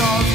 calls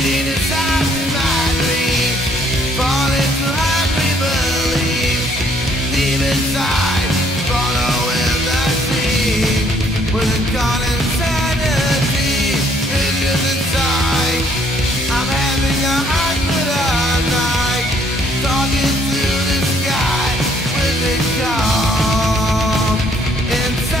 bleeding inside.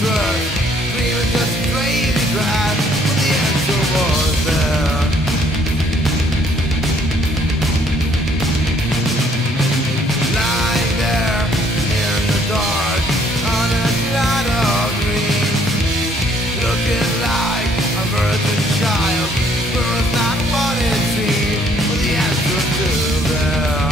prefer